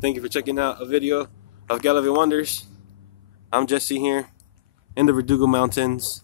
Thank you for checking out a video of Gallivan Wonders. I'm Jesse here in the Verdugo Mountains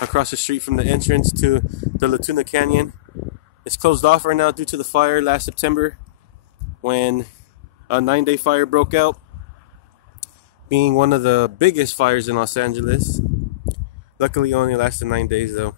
across the street from the entrance to the La Tuna Canyon. It's closed off right now due to the fire last September when a nine day fire broke out, being one of the biggest fires in Los Angeles. Luckily, only lasted nine days though.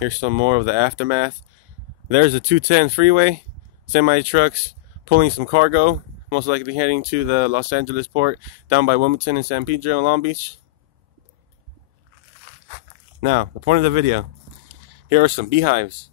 Here's some more of the aftermath. There's a 210 freeway, semi trucks pulling some cargo, most likely heading to the Los Angeles port down by Wilmington and San Pedro and Long Beach. Now, the point of the video here are some beehives.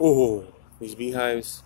Oh, these beehives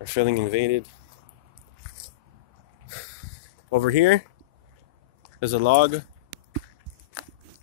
are feeling invaded. Over here, there's a log,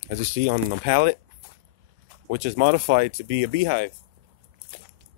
as you see on the pallet, which is modified to be a beehive.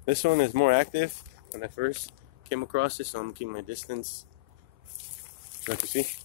This one is more active when I first came across it, so I'm keeping my distance. Like you see.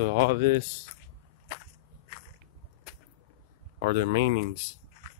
So all this are the remainings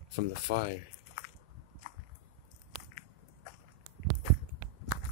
from the fire.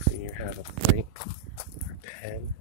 So you have a plate or pen.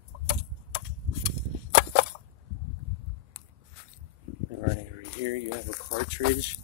And right over here you have a cartridge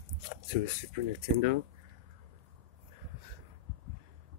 to a Super Nintendo.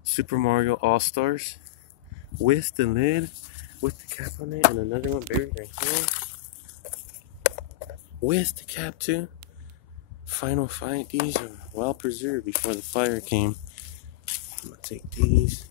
Super Mario All-Stars with the lid with the cap on it and another one buried right here with the cap too. Final fight. These are well preserved before the fire came. I'm gonna take these.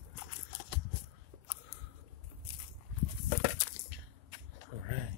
Alright.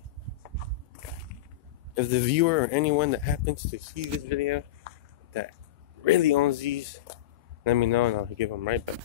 If the viewer or anyone that happens to see this video that really owns these, let me know and I'll give them right back.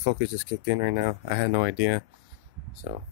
Focus just kicked in right now. I had no idea. So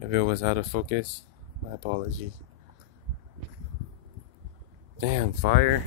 if it was out of focus, my apologies. Damn, fire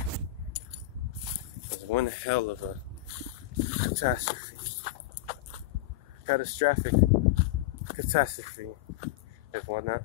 was one hell of a catastrophe. Catastrophic catastrophe, if whatnot.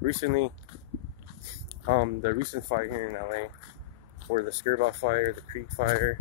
Recently, um, the recent fire here in LA were the Skirball fire, the Creek fire,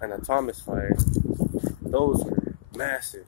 and the Thomas fire those were massive.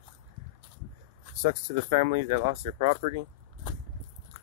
Sucks to the families that lost their property.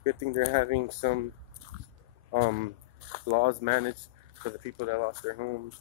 Good thing they're having some um, laws managed for the people that lost their homes.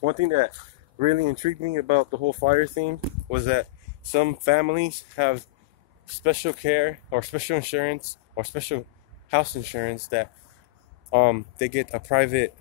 One thing that really intrigued me about the whole fire thing was that some families have special care or special insurance or special house insurance that um, they get a private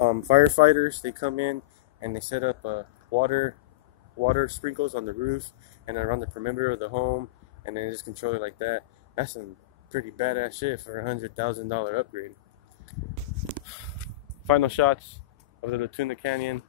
um, firefighters. They come in and they set up a water water sprinkles on the roof and around the perimeter of the home, and then just control it like that. That's some pretty badass shit for a hundred thousand dollar upgrade. Final shots of the La Tuna Canyon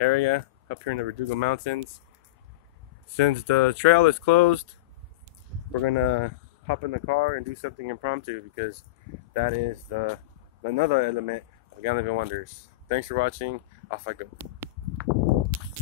area up here in the Verdugo Mountains. Since the trail is closed, we're gonna hop in the car and do something impromptu because that is the another element of Gallivan Wonders. Thanks for watching. Off I go.